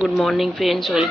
Good morning friends well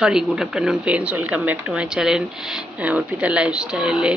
sorry good afternoon friends welcome back to my channel Arpita লাইফস্টাইলে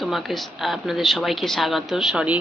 তোমাকে আপনাদের সবাইকে স্বাগত। সরি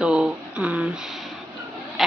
তো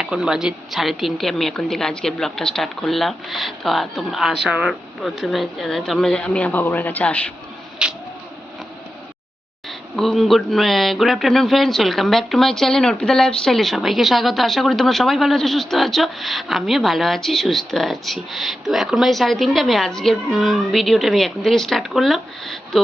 এখন বাজে সাড়ে তিনটে। আমি এখন থেকে আজকের ব্লগটা স্টার্ট করলাম। তো তোমরা আসার প্রথমে তোমরা আমি ভগবানের কাছে আস good good afternoon friends welcome back to my channel Arpita লাইফস্টাইলে সবাইকে স্বাগত। আশা করি তোমরা সবাই ভালো আছো, সুস্থ আছো। আমিও ভালো আছি, সুস্থ আছি। তো এখন বাজে সাড়ে তিনটে, আমি আজকের ভিডিওটা আমি এখন থেকে স্টার্ট করলাম। তো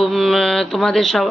তোমাদের সব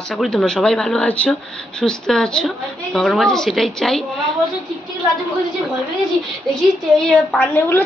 আশা করি তোমরা সবাই ভালো আছো, সুস্থ আছো। ভগবানের কাছে সেটাই চাই।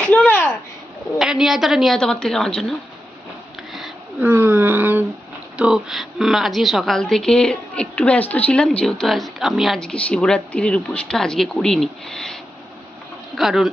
ছিল না এটা নিয়ে আয় তো এটা নিয়ে আয় তোমার থেকে আমার জন্য। তো আজকে সকাল থেকে একটু ব্যস্ত ছিলাম, যেহেতু আজ আমি আজকে শিবরাত্রির উপোসটা আজকে করিনি। কারণ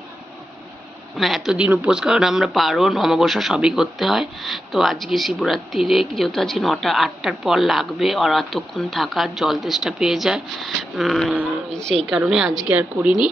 এতদিন উপোস, কারণ আমরা পারণ, অমাবস্যা সবই করতে হয়। তো আজকে শিবরাত্রিরে যেহেতু আজকে নটা, আটটার পর লাগবে, আর এতক্ষণ থাকার জল তেষ্টা পেয়ে যায়। সেই কারণে আজকে আর করিনি।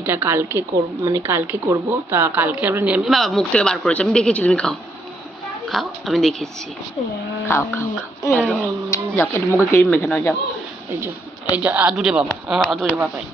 এটা কালকে কর মানে কালকে করব, তা কালকে আমরা নিরামিষ বাবা, মুখ থেকে বার করেছি, আমি দেখেছি, তুমি খাও। খাও আমি দেখেছি। খাও খাও খাও। যাও একটু মুখে ক্রিম মেখে নাও যাও। এই যে এই যে আদুরে বাবা আমার আদুরে বাবা এই।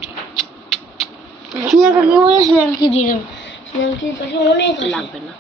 লাগবে না।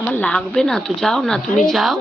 আমার লাগবে না তো যাও না তুমি যাও।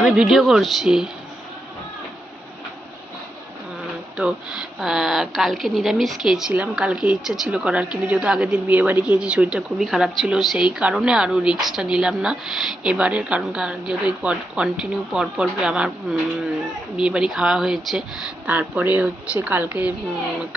আমি ভিডিও করছি। তো কালকে নিরামিষ খেয়েছিলাম। কালকে ইচ্ছা ছিল করার, কিন্তু যেহেতু আগের দিন বিয়ে বাড়ি খেয়েছি, শরীরটা খুবই খারাপ ছিল, সেই কারণে আরও রিস্কটা নিলাম না। এবারের কারণ যেহেতু কন্টিনিউ পরপর আমার বিয়ে বাড়ি খাওয়া হয়েছে, তারপরে হচ্ছে কালকে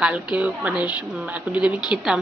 কালকে মানে এখন যদি আমি খেতাম,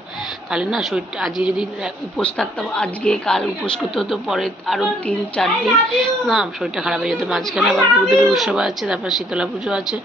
তাহলে না শরীরটা, আজকে যদি উপোস থাকতাম, আজকে কাল উপোস করতে হতো, পরে আরও তিন, চার দিন, না, শরীরটা খারাপ হয়ে যেত। মাঝখানে আবার গুরুদেবের উৎসব আছে, তারপর শীতলা পুজো আছে,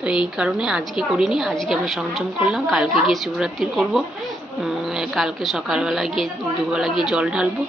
তো এই কারণে আজকে করিনি আজকে আমি সংযম করলাম কালকে গিয়ে শিবরাত্রি করব। কালকে সকালবেলা গিয়ে দুপুরবেলা গিয়ে জল ঢালবো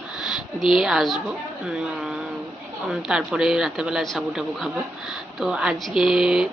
দিয়ে আসব। তারপরে রাতেরবেলা সাবু টাবু খাব। তো আজকে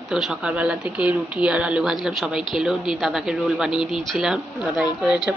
তো সকালবেলা থেকে রুটি আর আলু ভাজলাম সবাই খেলো দিয়ে দাদাকে রোল বানিয়ে দিয়েছিলাম। দাদা এই করেছে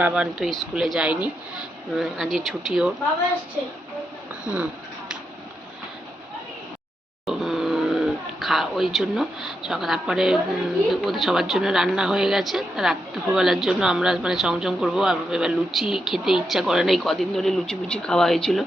বাবান তো স্কুলে যায়নি। আজকে ছুটিও। হুম। খা, ওই জন্য। সকাল, তারপরে ওদের সবার জন্য রান্না হয়ে গেছে। রাত জন্য আমরা মানে সংযম করব। এবার লুচি খেতে ইচ্ছা করে না এই কদিন ধরে লুচি ফুচি খাওয়া হয়েছিল।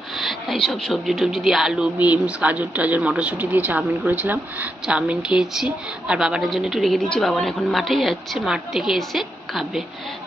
তাই সব সবজি টবজি দিয়ে আলু, বিনস, গাজর, টাজর, মটরশুঁটি দিয়ে চাউমিন করেছিলাম। চাউমিন খেয়েছি। আর বাবাটার জন্য একটু রেখে দিয়েছি। বাবা এখন মাঠে যাচ্ছে। মাঠ থেকে এসে খাবে।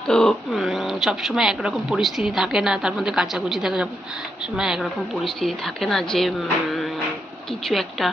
তো সব সময় একরকম পরিস্থিতি থাকে না। তার মধ্যে কাচাকুচি থাকে। সব সময় একরকম পরিস্থিতি থাকে না যে কিছু একটা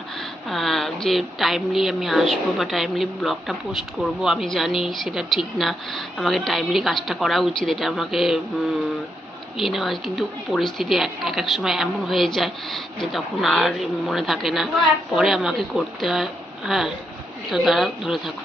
যে টাইমলি আমি আসব বা টাইমলি ব্লগটা পোস্ট করব, আমি জানি সেটা ঠিক না। আমাকে টাইমলি কাজটা করা উচিত, এটা আমাকে ইয়ে নেওয়া কিন্তু পরিস্থিতি এক এক এক সময় এমন হয়ে যায় যে তখন আর মনে থাকে না। পরে আমাকে করতে হয় হ্যাঁ তো তারা ধরে থাকো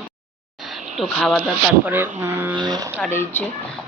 তো খাওয়া দাওয়া তারপরে আর এই যে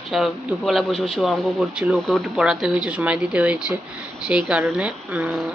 সব দুপুরবেলা বসে বসে অঙ্ক করছিল, ওকেও একটু পড়াতে হয়েছে, সময় দিতে হয়েছে। সেই কারণে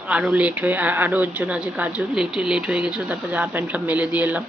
আরও লেট হয়ে আর- আরও ওর জন্য আজকে কাজও লেট লেট হয়ে গেছিল, তারপর হাফ প্যান্ট সব মেলে দিয়ে এলাম।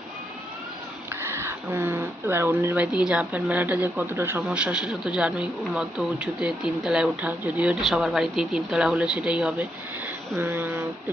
এবার অন্যের বাড়ি থেকে জামা প্যান্ট মেলাটা যে কতটা সমস্যা সেটা তো জানোই মতো উঁচুতে তিনতলায় ওঠা যদিও এটা সবার বাড়িতেই তিনতলা হলে সেটাই হবে।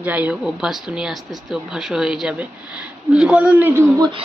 যাই হোক অভ্যাস তো নিয়ে আস্তে আস্তে অভ্যাসও হয়ে যাবে।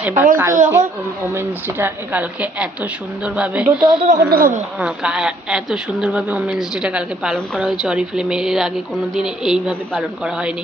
এবার কালকে ওমেন্স ডেটা কালকে এত সুন্দরভাবে এত সুন্দরভাবে ওমেন্স ডেটা কালকে পালন করা হয়েছে। অরিফিল্মে এর আগে কোনো দিন এইভাবে পালন করা হয়নি।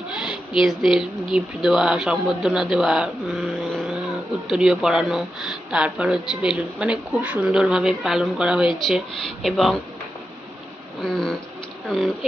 গেস্টদের গিফট দেওয়া সম্বর্ধনা দেওয়া উত্তরীয় পরানো, তারপর হচ্ছে বেলুন মানে খুব সুন্দরভাবে পালন করা হয়েছে এবং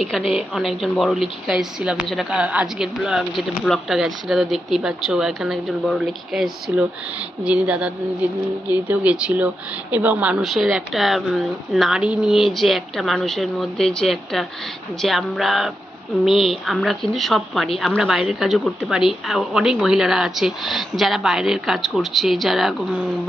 এখানে অনেকজন বড় লেখিকা এসেছিলাম সেটা আজকের ব্লগ, যেটা ব্লগটা গেছে সেটা তো দেখতেই পাচ্ছ, এখানে একজন বড় লেখিকা এসেছিল, যিনি দাদা যিনিতেও গেছিল এবং মানুষের একটা নারী নিয়ে যে একটা, মানুষের মধ্যে যে একটা, যে আমরা মেয়ে, আমরা কিন্তু সব পারি, আমরা বাইরের কাজও করতে পারি। অনেক মহিলারা আছে যারা বাইরের কাজ করছে, যারা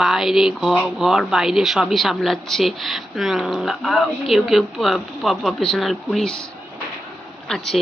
বাইরে ঘর বাইরে সবই সামলাচ্ছে। কেউ কেউ প্রফেশনাল পুলিশ আছে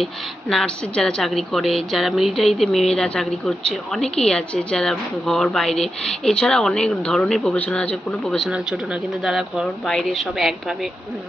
নার্সের যারা চাকরি করে, যারা মিলিটারিতে মেয়েরা চাকরি করছে, অনেকেই আছে যারা ঘর বাইরে। এছাড়া অনেক ধরনের প্রফেশনাল আছে, কোনো প্রফেশনাল ছোটো না, কিন্তু তারা ঘর বাইরে সব একভাবে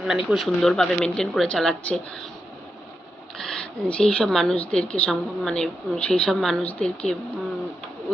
মানে খুব সুন্দরভাবে মেনটেন করে চালাচ্ছে। সেই সব মানুষদেরকে মানে সেই সব মানুষদেরকে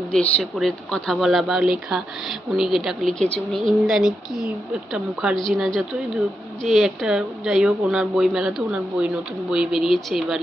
উদ্দেশ্য করে কথা বলা বা লেখা, উনি এটা লিখেছে, উনি ইন্দ্রাণী কি একটা মুখার্জি না যত যে একটা যাই হোক, ওনার বই মেলাতে ওনার বই, নতুন বই বেরিয়েছে এবার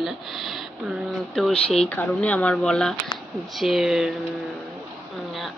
তো সেই কারণে আমার বলা যে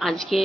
আজকে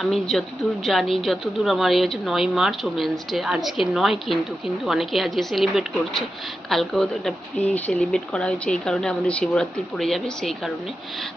আমি যতদূর জানি, যতদূর আমার এই হচ্ছে নয় মার্চ ওমেন্স ডে আজকে নয় কিন্তু কিন্তু অনেকে আজকে সেলিব্রেট করছে। কালকেও তো এটা ফ্রি সেলিব্রেট করা হয়েছে, এই কারণে আমাদের শিবরাত্রি পড়ে যাবে সেই কারণে।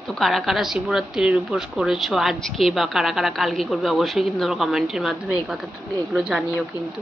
তো কারা কারা শিবরাত্রির উপোস করেছ আজকে বা কারা কারা কালকে করবে, অবশ্যই কিন্তু তোমরা কমেন্টের মাধ্যমে এই কথাটা এগুলো জানিও কিন্তু।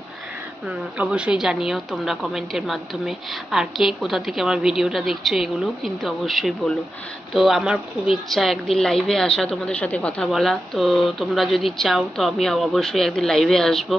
অবশ্যই জানিও তোমরা কমেন্টের মাধ্যমে আর কে কোথা থেকে আমার ভিডিওটা দেখছ এগুলোও কিন্তু অবশ্যই বলো। তো আমার খুব ইচ্ছা একদিন লাইভে আসা, তোমাদের সাথে কথা বলা। তো তোমরা যদি চাও তো আমি অবশ্যই একদিন লাইভে আসব।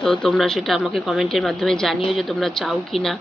তো তোমরা সেটা আমাকে কমেন্টের মাধ্যমে জানিও যে তোমরা চাও কি না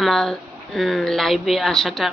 আমার লাইভে আসাটা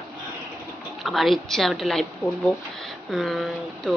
আমার ইচ্ছা, একটা লাইভ করব। তো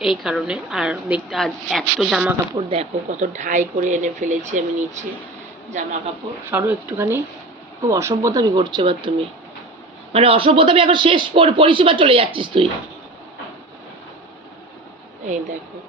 এই কারণে। আর দেখতে আজ এত জামা কাপড় দেখো, কত ঢাই করে এনে ফেলেছি আমি নিচে জামা কাপড় সরো একটুখানি। খুব অসভ্যতামি করছ এবার তুমি। মানে অসভ্যতামি এখন শেষ পরি- পরিষেবা চলে যাচ্ছিস তুই। এই দেখো,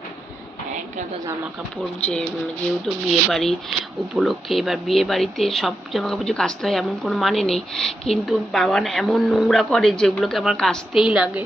এক গাদা জামা কাপড় যে যেহেতু বিয়ে বাড়ি উপলক্ষে, এবার বিয়ে বাড়িতে সব জামা কাপড় যে কাচতে হয় এমন কোনো মানে নেই। কিন্তু বাবান এমন নোংরা করে যেগুলোকে আমার কাচতেই লাগে।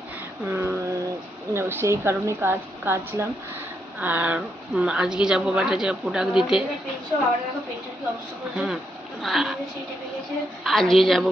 সেই কারণে কাজ কাচলাম আর আজকে যাব আবার একটা প্রোডাক্ট দিতে। হুম। আজকে যাব।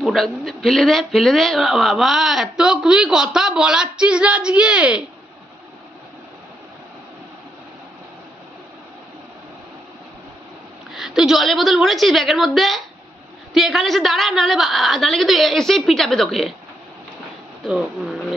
প্রোডাক্ট ফেলে দে ফেলে দে। বাবা, এত তুই কথা বলাচ্ছিস না আজকে। তুই জলের বোতল ভরেছিস ব্যাগের মধ্যে? তুই এখানে এসে দাঁড়া, নাহলে নাহলে কিন্তু এসেই পিটাবে তোকে। তো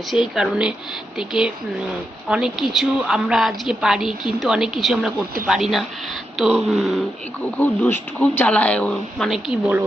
সেই কারণে থেকে অনেক কিছু আমরা আজকে পারি, কিন্তু অনেক কিছু আমরা করতে পারি না। তো খুব দুষ্ট, খুব জ্বালায় মানে কি বলব?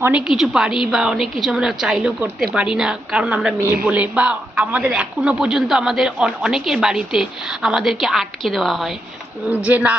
অনেক কিছু পারি বা অনেক কিছু আমরা চাইলেও করতে পারি না, কারণ আমরা মেয়ে বলে বা আমাদের এখনও পর্যন্ত আমাদের অনেকের বাড়িতে আমাদেরকে আটকে দেওয়া হয়। যে না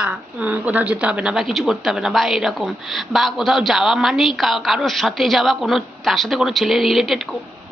কোথাও যেতে হবে না বা কিছু করতে হবে না বা এরকম বা কোথাও যাওয়া মানেই কারোর সাথে যাওয়া কোনো, তার সাথে কোনো ছেলে রিলেটেড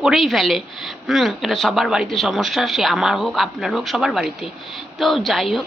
করেই ফেলে। হুম, এটা সবার বাড়িতে সমস্যা, সে আমার হোক, আপনার হোক, সবার বাড়িতে। তো যাই হোক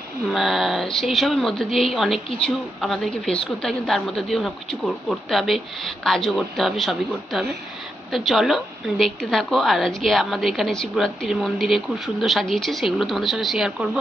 সেই সবের মধ্যে দিয়েই অনেক কিছু আমাদেরকে ফেস করতে হয়, কিন্তু তার মধ্যে দিয়েও সব কিছু করতে হবে, কাজও করতে হবে, সবই করতে হবে। তো চলো, দেখতে থাকো। আর আজকে আমাদের এখানে শিবরাত্রির মন্দিরে খুব সুন্দর সাজিয়েছে, সেগুলো তোমাদের সাথে শেয়ার করব।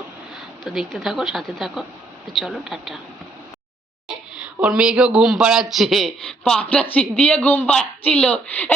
তো দেখতে থাকো সাথে থাকো। তো চলো টাটা। ওর মেয়েকেও ঘুম পাড়াচ্ছে। পাটা দিয়ে ঘুম পাড়াচ্ছিল।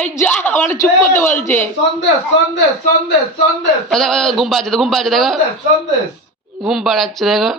এই যা আমার চুপ করতে বলছে। সন্দেশ সন্দেশ সন্দেশ সন্দেশ ও দেখো, দেখো, ঘুম পাচ্ছে ঘুম পাচ্ছে দেখো। সন্দেশ সন্দেশ। ঘুম পাড়াচ্ছে দেখো।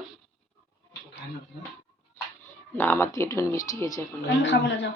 না আমার থেকে একটু মিষ্টি খেয়েছে এখন। আমি খাব না যাও।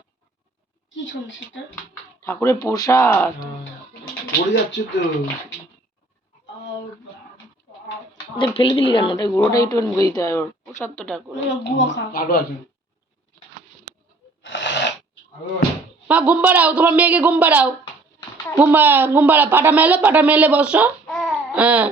কি শুনছি সেটা ঠাকুরের প্রসাদ। পড়ে যাচ্ছে তো। ফেলে দিলি কেন? ওটা গুঁড়োটা একটু মুখে দিতে হয় ওর প্রসাদ তো ঠাকুর গুয়া খাও আরও আছে। আরও মা ঘুম পাড়াও তোমার মেয়েকে ঘুম পাড়াও। ঘুম ঘুম পাড়া পাটা মেলে পাটা মেলে বসো। হ্যাঁ।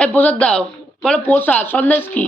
এই প্রসাদ দাও। বলো প্রসাদ সন্দেশ কি?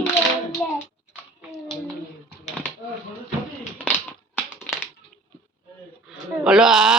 বলো আ,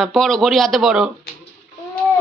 আ, পড়ো ঘড়ি হাতে পড়ো।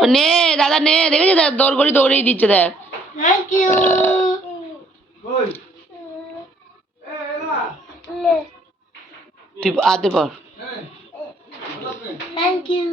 নে দাদা নে দেখেছি দেখ দৌড় ঘড়ি দৌড়েই দিচ্ছে দেখ। তুই হাতে পড়। থ্যাংক ইউ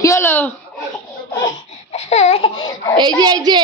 কি হলো? এই যে এই যে।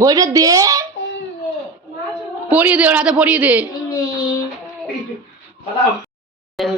বইটা দে। পড়িয়ে দে ওর হাতে পড়িয়ে দে।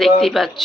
দেখতেই পাচ্ছ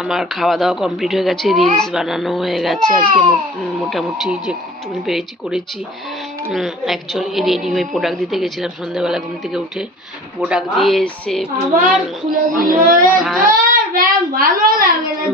আমার খাওয়া দাওয়া কমপ্লিট হয়ে গেছে রিলস বানানো হয়ে গেছে। আজকে মোটামুটি যে টুন পেরেছি করেছি অ্যাকচুয়ালি রেডি হয়ে প্রোডাক্ট দিতে গেছিলাম সন্ধ্যাবেলা ঘুম থেকে উঠে। প্রোডাক্ট দিয়ে এসে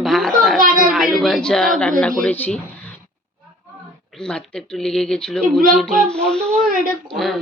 ভাত আর আলু ভাজা রান্না করেছি। ভাতটা একটু লেগে গেছিল বুঝিয়ে হ্যাঁ।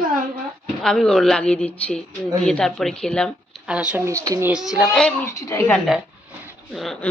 আমি ওর লাগিয়ে দিচ্ছি দিয়ে তারপরে খেলাম। আসার সময় মিষ্টি নিয়ে এসেছিলাম। এই মিষ্টিটা এখানটায়।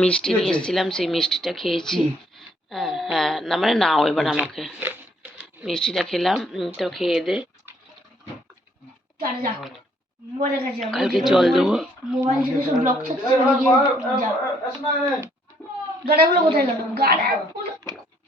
মিষ্টি নিয়ে এসেছিলাম সেই মিষ্টিটা খেয়েছি। হ্যাঁ হ্যাঁ না মানে নাও এবার আমাকে। মিষ্টিটা খেলাম তো খেয়ে দে। কালকে জল দেবো। মোবাইল থেকে সব ব্লক থাকছে ওদিকে যাও। গাড়াগুলো কোথায় গেল? গাড়াগুলো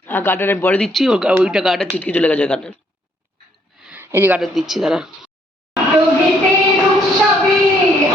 আর গার্ডারে বড় দিচ্ছি ওইটা গার্ডার ছিটকে চলে গেছে গার্ডার এই যে গার্ডার দিচ্ছি দাঁড়া।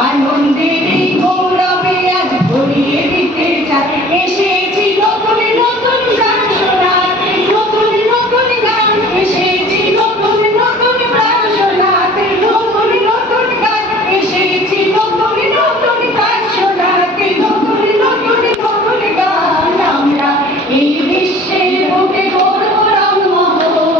আনন্দের এই গৌরবে আজ ভরিয়ে দিতে চাই এসেছি নতুন নতুন গান শোনাতে নতুন নতুন গান এসেছি নতুন নতুন গান শোনাতে নতুন নতুন গান এসেছি নতুন নতুন গান শোনাতে নতুন নতুন নতুন গান আমরা এই বিশ্বের বুকে গর্ব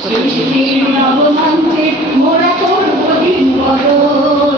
সৃষ্টির নবমঞ্চে মোরা করব দিন বদল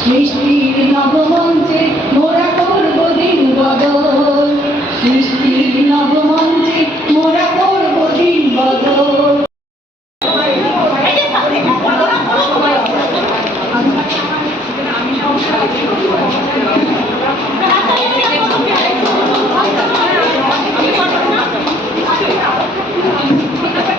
সৃষ্টির নবমঞ্চে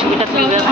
ছবিটা তুলবে যা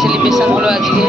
ওমেন্স ডে সেলিব্রেশন হলো আজকে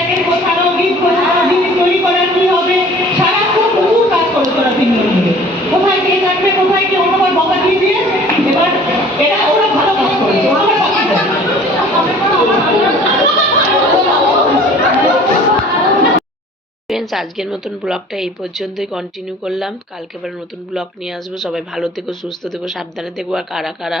ফ্রেন্ডস আজকের মতন ব্লগটা এই পর্যন্তই কন্টিনিউ করলাম। কালকে আবার নতুন ব্লগ নিয়ে আসব। সবাই ভালো থেকো, সুস্থ থেকো, সাবধানে থেকো। আর কারা কারা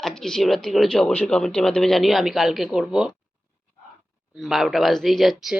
আজকে শিবরাত্রি করেছ অবশ্যই কমেন্টের মাধ্যমে জানিও। আমি কালকে করব। বারোটা বাজতেই যাচ্ছে।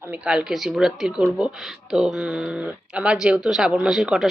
আমি কালকে শিবরাত্রি করব। তো আমার যেহেতু শ্রাবণ মাসের কটা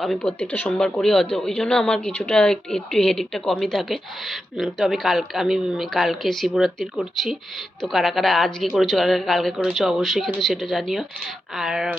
আমি প্রত্যেকটা সোমবার করি ওই জন্য আমার কিছুটা এক- একটু হেডেকটা কমই থাকে। তো আমি কাল, আমি কালকে শিবরাত্রি করছি। তো কারা কারা আজকে করেছ, কারা কালকে করেছ অবশ্যই কিন্তু সেটা জানিও। আর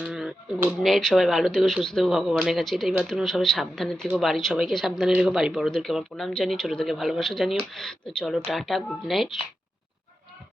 গুড নাইট সবাই ভালো থেকো, সুস্থ থেকো, ভগবানের কাছে এটাই প্রার্থনা সবাই সাবধানে থেকো বাড়ির সবাইকে সাবধানে রেখো, বাড়ির বড়োদেরকে, আমার প্রণাম জানিয়ে ছোটোদেরকে ভালোবাসা জানিও। তো চলো, টাটা গুড নাইট